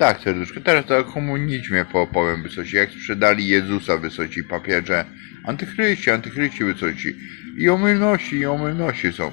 Tak, serduszko. Teraz to o komunizmie poopowiem wysoci. Jak sprzedali Jezusa wysoci papieże. Antychryści, antychryści wysoci. I omylności, i omylności są.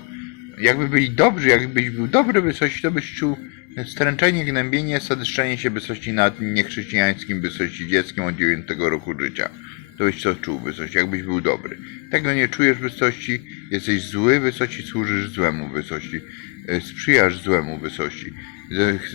Jakby byli dobrzy, jakbyś był dobry wysoci, to byś czuł stręczenie, gnębienie, sadyszczenie się wysoci nad niechrześcijańskim wysoci dzieckiem od 9 roku życia. To byś to czuł wysoci, jakbyś był dobry. Tego nie czujesz wysoci, jesteś zły wysoci, służysz złemu wysoci. E, Sprzyjasz złemu wysoci.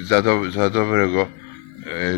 Za- do, za dobrego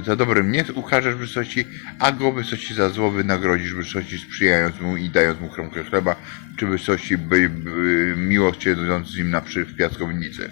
za dobre mnie ukażesz wysoci, a go wysoci za zło wynagrodzisz wysoci, sprzyjając mu i dając mu kromkę chleba, czy wysoci by, by miłość idąc z nim na przy w piaskownicy,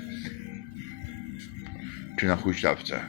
czy na huśtawce.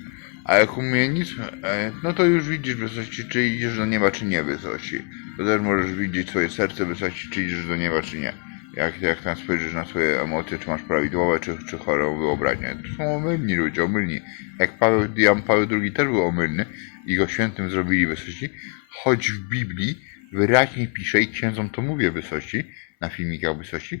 A ekumenizm, e, no to już widzisz wysoci, czy idziesz do nieba, czy nie wysoci. To też możesz widzieć swoje serce wysoci, czy idziesz do nieba, czy nie. Jak, jak tam spojrzysz na swoje emocje, czy masz prawidłowe, czy, czy chorą wyobraźnię. To są omylni ludzie, omylni. Jak Paweł, Jan Paweł II też był omylny i go świętym zrobili wysoci, choć w Biblii wyraźnie pisze, i księdzom to mówię wysoci, na filmikach wysoci,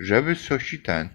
że wysoci ten,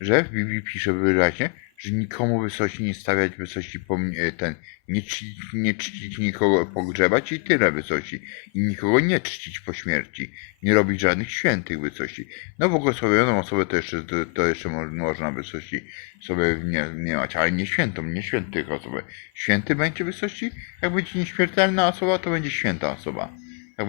że w Biblii pisze wyraźnie, że nikomu wysoci nie stawiać wysoci pom- e, ten, nie czcić, nie czcić nikogo, pogrzebać i tyle wysoci. I nikogo nie czcić po śmierci. Nie robić żadnych świętych wysoci. No błogosławioną osobę to jeszcze, to, to jeszcze mo- można wysoci sobie nie, nie mać, ale nie świętą, nie świętych osobę. Święty będzie wysoci? Jak będzie nieśmiertelna osoba, to będzie święta osoba. Jak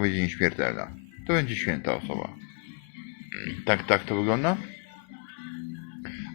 będzie nieśmiertelna, to będzie święta osoba. Tak, tak to wygląda?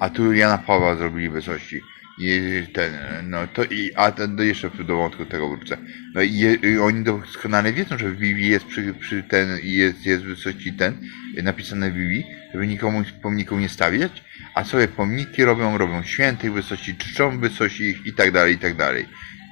A tu Jana Pawła zrobili wysości. I ten, no to i, a ten, jeszcze do wątku tego wrócę. No i, i oni doskonale wiedzą, że w Biblii jest przy, przy ten, jest, jest wysości ten, napisane w Biblii, żeby nikomu pomników nie stawiać, a sobie pomniki robią, robią świętych wysości, czczą wysości ich i tak dalej, i tak dalej.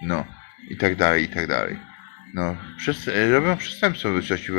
No, i tak dalej, i tak dalej. No, przez, robią przestępstwo wysości,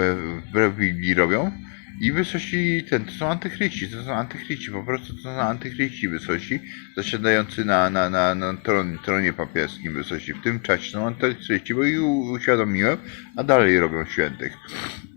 wbrew Biblii robią, i wysosi ten, to są antychryści, to są antychryści, po prostu to są antychryści wysosi, zasiadający na, na, na, na tron, tronie papieskim wysosi. W tym czasie są antychryści, bo ich uświadomiłem, a dalej robią świętych.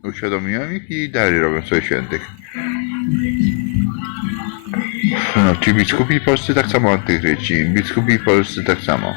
Uświadomiłem ich i dalej robią sobie świętych. No, ci biskupi polscy tak samo antychryści, biskupi polscy tak samo.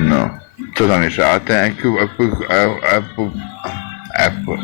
No, co tam jeszcze? A ten eku, eku, eku, eku, eku,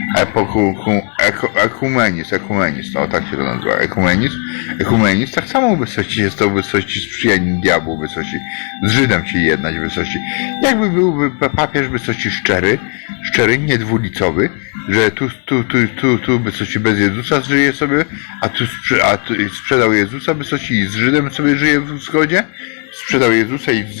epoku, eku, ekumenizm, ekumenizm, o tak się to nazywa, ekumenizm, ekumenizm, tak samo wysości jest to wysości sprzyjanie diabłu wysości, z Żydem się jednać wysości. Jakby byłby pa- papież wysości szczery, szczery, nie dwulicowy, że tu, tu, tu, tu, tu wysości bez Jezusa żyje sobie, a tu, a tu sprzedał Jezusa wysości i z Żydem sobie żyje w zgodzie, sprzedał Jezusa i z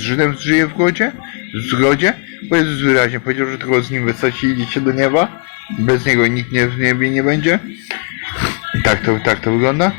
Żydem żyje w zgodzie, w zgodzie, bo Jezus wyraźnie powiedział, że tylko z nim wysoci idziecie do nieba, bez niego nikt nie, w niebie nie będzie. Tak to, tak to wygląda.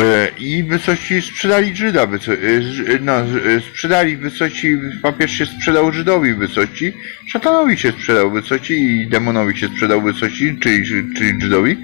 E, I wysoci sprzedali Żyda, e, Ż- no, e, sprzedali wysoci, papież się sprzedał Żydowi wysoci, szatanowi się sprzedał wysoci i demonowi się sprzedał wysoci, czyli, czyli Żydowi.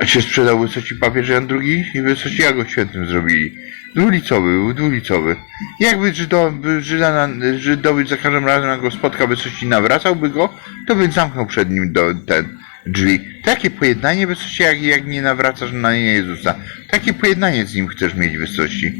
A się sprzedał wysoci papież Jan II i wysoci ja go świętym zrobili. Dwulicowy był, dwulicowy. Jakby Żydo, by Żyda na, Żydowi za każdym razem jak go spotka wysoci nawracałby go, to by zamknął przed nim do, ten drzwi. Takie pojednanie wysoci, jak, jak nie nawracasz na Jezusa. Takie pojednanie z nim chcesz mieć wysoci.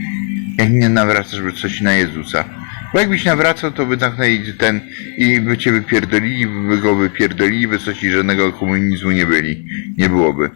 Jak nie nawracasz wysoci na Jezusa. Bo jakbyś nawracał, to by zamknęli ten i by cię wypierdolili, by go wypierdolili, wysoci żadnego komunizmu nie byli. Nie byłoby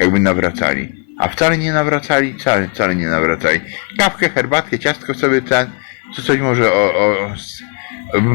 jakby nawracali. A wcale nie nawracali, wcale, wcale nie nawracali. Kawkę, herbatkę, ciastko sobie ten, co coś może o, o,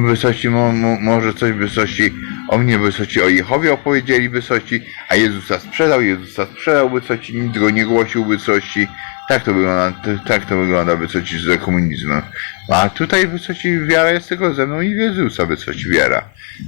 wysości, mo, mo, może coś wysości, o mnie wysości, o Jehowie opowiedzieli wysości, a Jezusa sprzedał, Jezusa sprzedał wysości, nic go nie głosił wysości. Tak to wygląda, tak to wygląda wysoci z komunizmem. A tutaj wysoci wiara jest tylko ze mną i Jezusa wysoci wiara.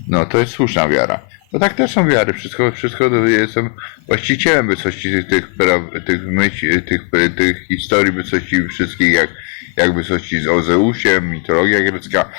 No, to jest słuszna wiara. Bo tak też są wiary, wszystko, wszystko jestem właścicielem wysości tych, tych, pra- tych myśli, tych, tych historii wysości wszystkich, jak, jak wysości z Ozeusiem, mitologia grecka,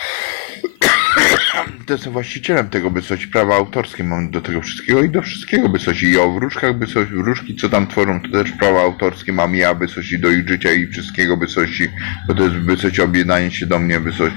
to jestem właścicielem tego by coś, prawa autorskie mam do tego wszystkiego i do wszystkiego by coś i o wróżkach by coś, wróżki co tam tworzą, to też prawa autorskie mam ja by coś i do ich życia i wszystkiego by coś, bo to jest by coś objednanie się do mnie by coś,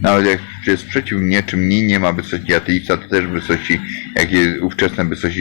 nawet jak jest sprzeciw mnie, czy mnie nie ma by coś ateista, to też by coś, jakie ówczesne by coś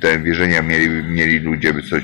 te wierzenia mieli, mieli ludzie by coś,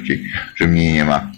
że mnie nie ma.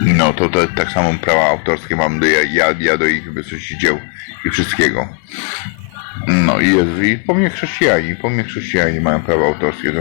No to, to tak samo prawa autorskie mam do ja, ja, ja do ich coś dzieł i wszystkiego. No i Jezu, i po mnie chrześcijanie, po mnie chrześcijanie mają prawa autorskie do,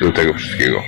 do tego wszystkiego.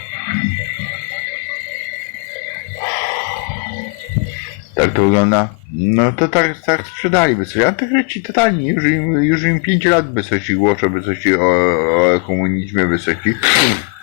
Tak to wygląda. No to tak, tak sprzedaliby coś. Antychryści totalnie, już im, już im 5 lat by coś głoszą, by coś o, o komunizmie, by.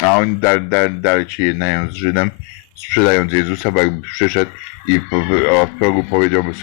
A oni dalej dal, dal się jednają z Żydem, sprzedając Jezusa, bo jakby przyszedł i po, o, progu powiedziałby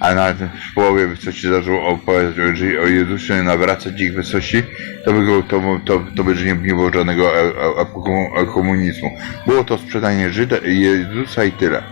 a na w połowie coś zaczął opowiadać o, o Jezusie, nawracać ich wysości, to by, to, to, to by nie, było żadnego e, e, e, komunizmu. Było to sprzedanie Żyda, Jezusa i tyle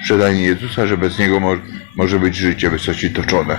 sprzedanie Jezusa, że bez Niego mo może być życie wysości toczone.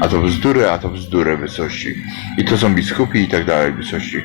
A to bzdury, a to bzdury wysości. I to są biskupi i tak dalej wysości.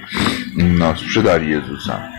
No, sprzedali Jezusa.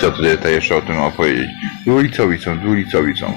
Co tutaj jeszcze o tym opowiedzieć? Dwulicowi są, dwulicowi są.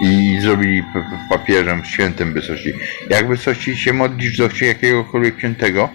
I zrobili papieżem świętym wysości. Jak wysości się modlisz do jakiegokolwiek świętego,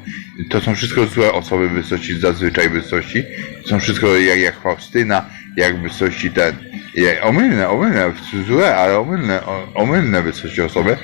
to są wszystko złe osoby wysości, zazwyczaj wysości. Są wszystko jak, jak Faustyna, jak wysości ten. Omylne, omylne, złe, ale omylne, omylne wysości osoby.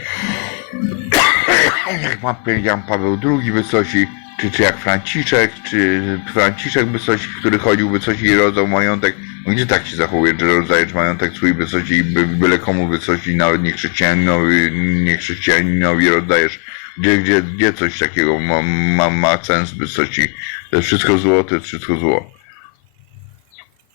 jak ma Jan Paweł II wysości, czy, czy jak Franciszek, czy Franciszek wysości, który chodził wysości i rozdał majątek. No Gdzie tak się zachowuje, że rozdajesz majątek swój wysości i by, byle komu wysości, nawet nie chrześcijaninowi, nie chrześcijaninowi rozdajesz. Gdzie, gdzie, gdzie coś takiego ma, ma, ma sens wysości? To jest wszystko zło, to jest wszystko zło.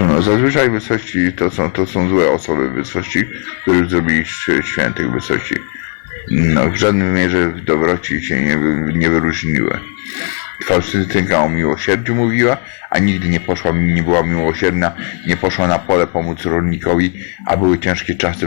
No, zazwyczaj wysości to są, to są złe osoby wysości, których zrobili świętych wysości. No, w żadnej mierze w dobroci się nie, nie wyróżniły. Fałszystynka o miłosierdziu mówiła, a nigdy nie poszła, nie była miłosierna, nie poszła na pole pomóc rolnikowi, a były ciężkie czasy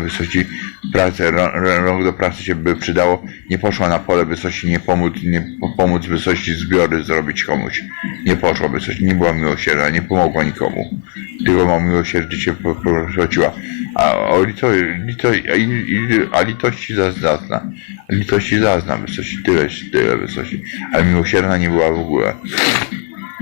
rą- rą- rąk do pracy się by przydało, nie poszła na pole wysości, nie pomóc, nie po- pomóc wysości zbiory zrobić komuś. Nie poszła wysości, nie była miłosierna, nie pomogła nikomu. Tylko ma miłosierdzie się poprosiła. A o lito, lito, a, i, a litości zaz- zazna. Litości zazna tyle, tyle wysości. Ale miłosierna nie była w ogóle.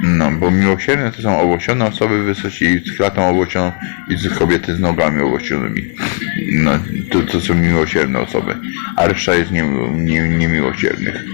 No, bo miłosierne to są owłosione osoby wysoci z klatą owłosioną i z kobiety z nogami owłosionymi. No, to, to są miłosierne osoby. A reszta jest nie, nie, niemiłosiernych.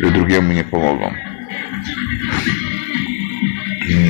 Że drugiemu nie pomogą.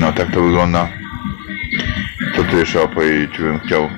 No, tak to wygląda. Co tu jeszcze opowiedzieć bym chciał?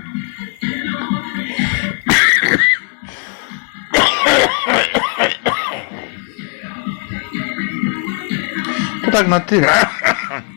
To tak na tyle.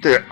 Tyle.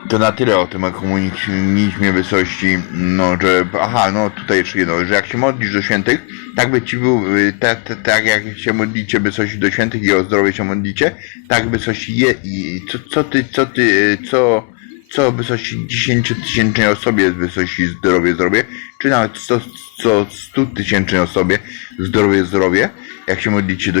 To na tyle o tym komunizmie wysości, no że, aha, no tutaj jeszcze jedno, że jak się modlisz do świętych, tak by ci był, tak, tak, jak się modlicie wysości do świętych i o zdrowie się modlicie, tak wysości je, i co, co ty, co ty, y, co, co wysości 10 tysięcznej osobie wysości zdrowie, zdrowie, czy nawet 100, 100, 100 tysięcznej osobie zdrowie, zdrowie, jak się modlicie do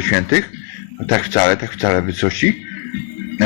świętych, no tak wcale, tak wcale wysości,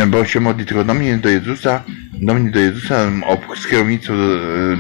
bo się modli tylko do mnie, do Jezusa, do mnie, do Jezusa, o, z do,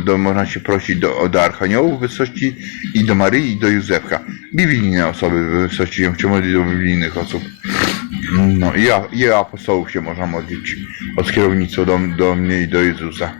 do, można się prosić do, do Archaniołów wysości i do Maryi i do Józefka. Biblijne osoby wysości się modli do biblijnych osób. No i, a- i apostołów się można modlić od kierownicą do, do mnie i do Jezusa.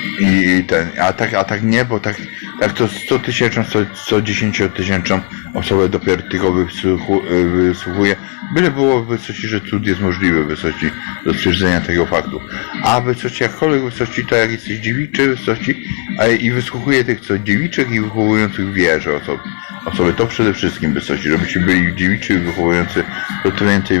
I, i ten, a tak, a tak nie, bo tak, tak to 100 tysięczną, 100, 110 tysięczną osobę dopiero tylko wysłuchu, wysłuchuje, byle było w wysokości, że cud jest możliwy w wysokości do stwierdzenia tego faktu. A wysokości jakkolwiek wysokości to jak jesteś dziewiczy wysokości, a i wysłuchuje tych co dziewiczych i wychowujących wieże osoby. Osoby to przede wszystkim wysokości, żebyście byli dziewiczy i wychowujący, to to więcej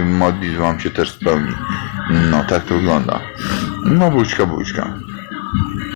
modlitw wam się też spełni. No tak to wygląda. No buźka, buźka.